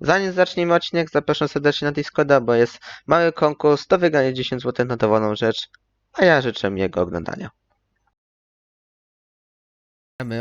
zanim zaczniemy odcinek, zapraszam serdecznie na Discorda, bo jest mały konkurs do wygrania 10 zł na dowolną rzecz, a ja życzę miłego oglądania.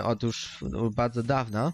Od już bardzo dawna.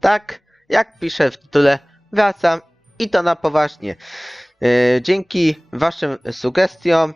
Tak, jak piszę w tytule, wracam i to na poważnie. Yy, dzięki waszym sugestiom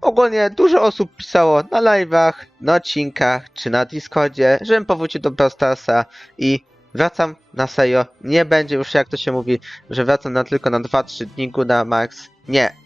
ogólnie dużo osób pisało na live'ach, na odcinkach czy na Discordzie, żebym powrócił do Brawl Starsa i wracam na serio. Nie będzie już jak to się mówi, że wracam na tylko na 2-3 dni na max. Nie.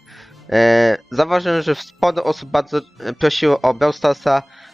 E, zauważyłem, że sporo osób bardzo e, prosiło o Brawl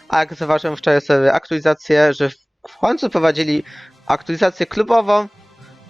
a jak zauważyłem wczoraj sobie aktualizację, że w końcu prowadzili aktualizację klubową,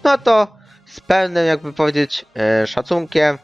no to z pełnym, jakby powiedzieć, e, szacunkiem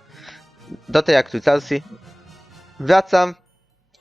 do tej aktualizacji wracam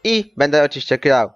i będę oczywiście grał.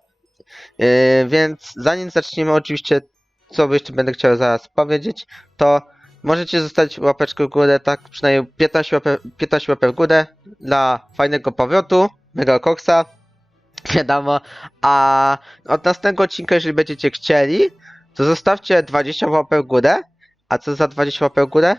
Yy, więc zanim zaczniemy oczywiście, co jeszcze będę chciał zaraz powiedzieć, to możecie zostawić łapeczkę w górę, tak przynajmniej 15 łapek, 15 łapek w górę dla fajnego powrotu, Mega Coxa, wiadomo, a od następnego odcinka, jeżeli będziecie chcieli, to zostawcie 20 łapek w górę, a co za 20 łapek w górę?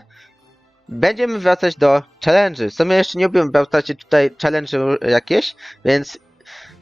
Będziemy wracać do challenge. W sumie jeszcze nie byłem brał tutaj challenge jakieś, więc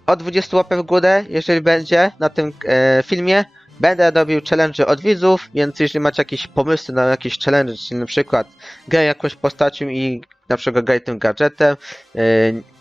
od 20 łapek w górę, jeżeli będzie na tym e, filmie, będę robił challenge od widzów, więc jeżeli macie jakieś pomysły na jakieś challenge, czyli na przykład graj jakąś postacią i na przykład graj tym gadżetem, e,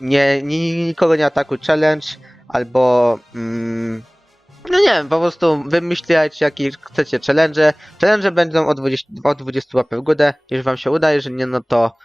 nie, nie, nikogo nie atakuj challenge, albo mm, no nie wiem, po prostu wymyślajcie jakie chcecie challenge. Challenge będą od 20, od 20 łapek w górę, jeżeli wam się uda, jeżeli nie, no to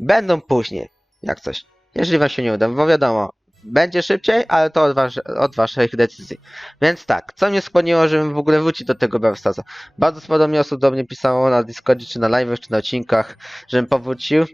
będą później, jak coś. Jeżeli wam się nie uda, bo wiadomo, będzie szybciej, ale to od, was, od waszych decyzji. Więc tak, co mnie skłoniło, żebym w ogóle wrócić do tego Brawl Starsa? Bardzo sporo mnie osób do mnie pisało na Discordzie, czy na live'ach, czy na odcinkach, żebym powrócił.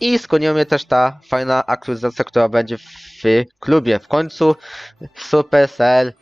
I skłoniła mnie też ta fajna aktualizacja, która będzie w klubie. W końcu Supercell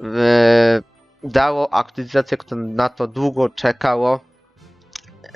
e, dało aktualizację, która na to długo czekało.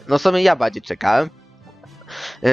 No sobie ja bardziej czekałem,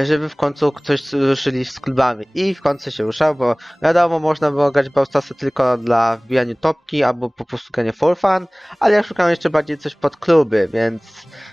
żeby w końcu coś ruszyli z klubami. I w końcu się ruszał, bo wiadomo, można było grać Brawl Starsa tylko dla wbijania topki, albo po prostu granie for fun, ale ja szukałem jeszcze bardziej coś pod kluby, więc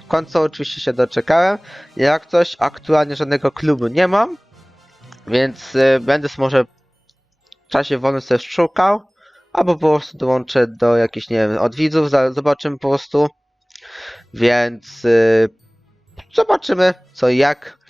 w końcu oczywiście się doczekałem. Jak coś, aktualnie żadnego klubu nie mam, więc e, będę może w czasie wolnym sobie szukał, albo po prostu dołączę do jakichś, nie wiem, od widzów, zobaczymy po prostu. Więc y, zobaczymy co jak.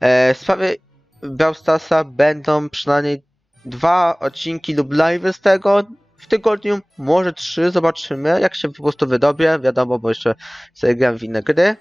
E, w sprawie Brawl Starsa będą przynajmniej dwa odcinki lub live z tego w tygodniu, może trzy, zobaczymy jak się po prostu wydobię, wiadomo, bo jeszcze sobie gram w inne gry.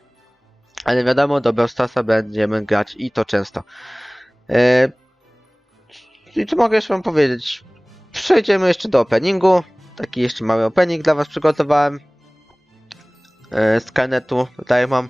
Ale wiadomo, do Brawl Starsa będziemy grać i to często. E, I co mogę jeszcze wam powiedzieć? Przejdziemy jeszcze do openingu. Taki jeszcze mały opening dla was przygotowałem. E, z karnetu tutaj mam.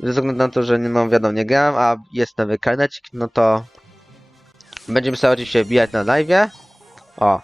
Ze względu na to, że nie mam wiadomo, nie gram, a jest nowy karnecik, no to będziemy sobie oczywiście wbijać na live. O.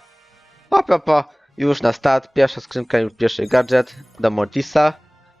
O, po, już na start. Pierwsza skrzynka, już pierwszy gadżet do Mortisa,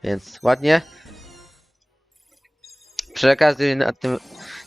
więc ładnie. Przy okazji na tym,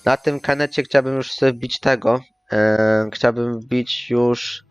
na tym kanecie chciałbym już sobie wbić tego. E, chciałbym wbić już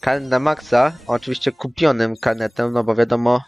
karnet na maksa. Oczywiście kupionym karnetem, no bo wiadomo,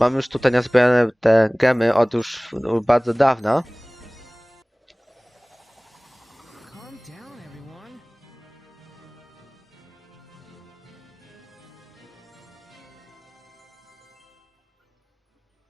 mam już tutaj nazbierane te gemy od już, już bardzo dawna.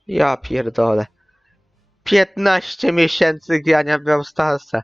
Ja pierdolę. 15 miesięcy grania w Brawl Starsa.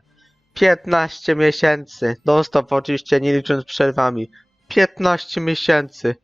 15 miesięcy. Non stop oczywiście, nie licząc przerwami. 15 miesięcy.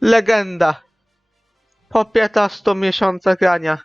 Legenda. Po 15 miesiącach grania.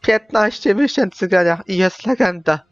15 miesięcy grania i jest legenda.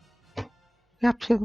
Ja pier...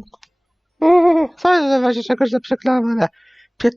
Uuu, Sorry, że właśnie czegoś za przeklamy, ale... Pięt...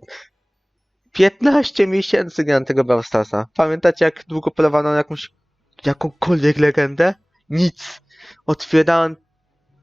15 miesięcy grałem tego Brawl Starsa. Pamiętacie jak długo polowano na jakąś jakąkolwiek legendę? Nic. Otwierałem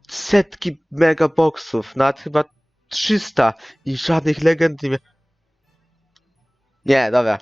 setki megaboxów, nawet chyba 300 i żadnych legend nie mia- Nie, dobra.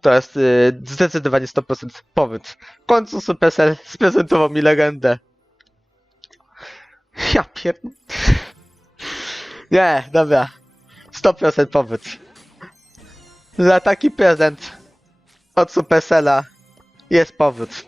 To jest yy, zdecydowanie 100% powód. W końcu Supercell sprezentował mi legendę. Ja pier... Nie, dobra. 100% powód. Za taki prezent od Supercella jest powrót.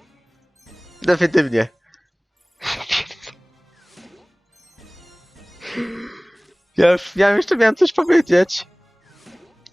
Definitywnie. Ja już, ja jeszcze miałem coś powiedzieć.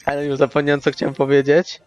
Ale już zapomniałem, co chciałem powiedzieć.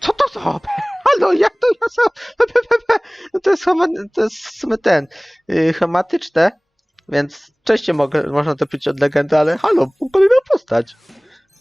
Co to za? Halo, jak to ja za... No to jest, choma, to jest ten, yy, chematyczne, więc częściej mogę, można to pić od legendy, ale halo, kolejna postać.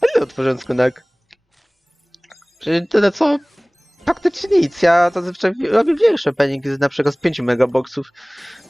Ale otworzyłem skunek. Przecież tyle co praktycznie nic. Ja zazwyczaj robię większe peniki, na przykład z 5 megaboxów.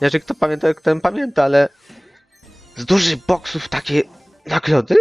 Jeżeli kto pamięta, ten pamięta, ale z dużych boxów takie nagrody?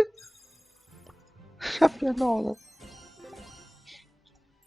Ja pierdolę.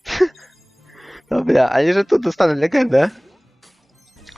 Dobra, a jeżeli tu dostanę legendę,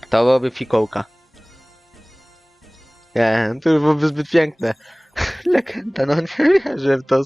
to robię fikołka. Nie, to już byłoby zbyt piękne. Legenda, no nie wierzę w to.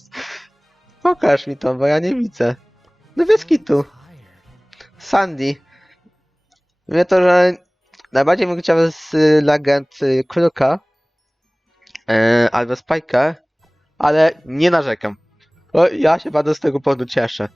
Pokaż mi to, bo ja nie widzę. No bez kitu. Sandy. Mnie to, że najbardziej bym chciał z y, legend y, Kruka e, albo Spike'a, ale nie narzekam. O, ja się bardzo z tego powodu cieszę.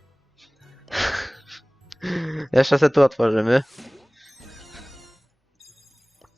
Jeszcze se tu otworzymy.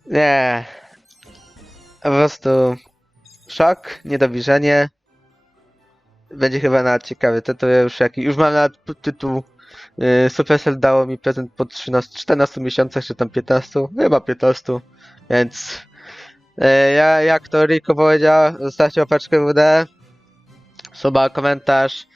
Nie. Po prostu szok, niedowierzenie. Będzie chyba nawet ciekawy. Ja już jaki, już mam nawet tytuł. Yy, Supercell dało mi prezent po 13, 14 miesiącach, czy tam 15, chyba 15, więc yy, ja, jak to Rico powiedział, zostawcie łapeczkę w górę, suba, komentarz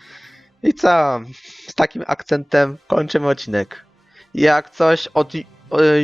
i co? Z takim akcentem kończymy odcinek. Jak coś od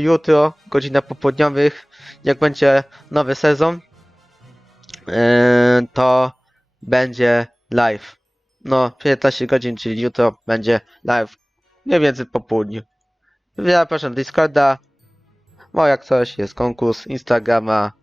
jutro, godzina popołudniowych, jak będzie nowy sezon, yy, to będzie live. No, 15 godzin, czyli jutro będzie live. Mniej więcej po południu. Zapraszam Discorda. Bo jak coś, jest konkurs, Instagrama.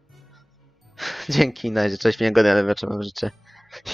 Dzięki, na razie, cześć, miłego dnia, wieczorem życzę.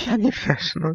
Ja nie wiesz, no.